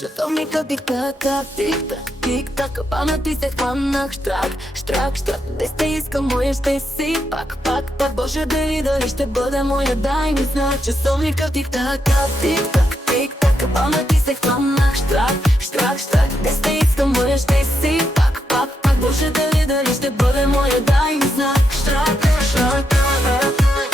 Часовника тик-така, тик-так, тик-так Памети се хванах, штрак, штрак, штрак. Де сте искал, моя ще си Пак, пак, пак. Боже дали, дали ще бъде моя Дай ми знак, часовника тик-така, тик-так, тик-так Памети се хванах, штрак, штрак, штрак. Де сте искал, моя ще си Пак, пак, пак. Боже дали, дали ще бъде моя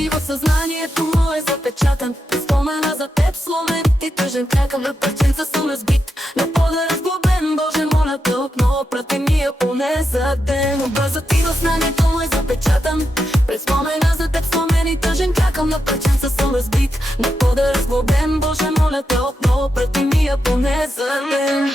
ти в съзнанието му е запечатан. Спомена за теб сломен и тъжен кракъм на парченца съм разбит. На пода разглобен, Боже моля те отново прати ми я поне за ден. Образът ти в знанието му е запечатан. През спомена за теб сломен и тъжен кракъм на парченца съм разбит. На пода разглобен, Боже моля те отново прати ми я поне за ден.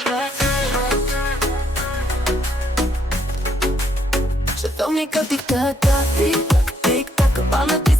Часовникът ти така, тик-так, тик-так Памети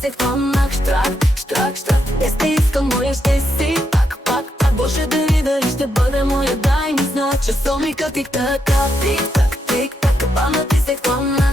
се хванах, штрак, штрак, штрак Не сте искал, моя ще си Пак, пак, пак. Боже дали, дали ще бъде моя Дай ми знак. Часовникът ти така, тик-так, тик-так. Памети се хванах, штрак, штрак,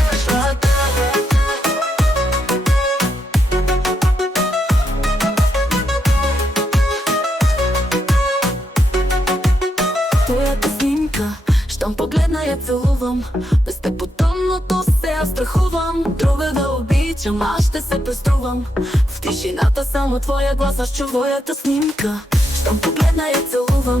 погледна я целувам. Без те потомното се аз страхувам. Друга да обичам, аз ще се преструвам. В тишината само твоя глас аз чу твоята снимка. Щом погледна я целувам.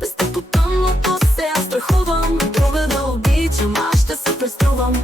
Без те потомното се аз страхувам. Друга да обичам, аз ще се преструвам.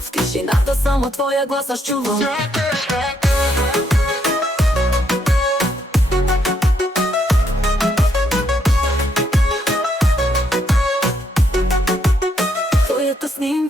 В тишината само твоя глас аз чувам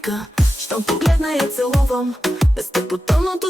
снимка. Щом погледна я целувам Без те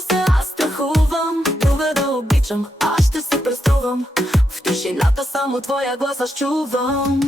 се аз страхувам. Друга да обичам, аз ще се преструвам. В тишината само твоя глас аз чувам.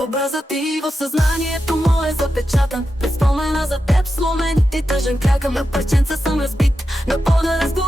Образът ти в съзнанието му е запечатан. През спомена за теб сломен и тъжен кракъм. На парченца съм разбит На пода разглобен,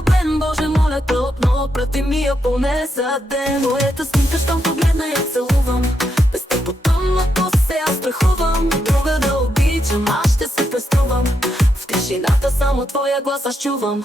поне за ден Моята снимка, щом погледна я целувам. Без те потомното се аз страхувам. Друга да обичам, аз ще се преструвам. В тишината само твоя глас аз чувам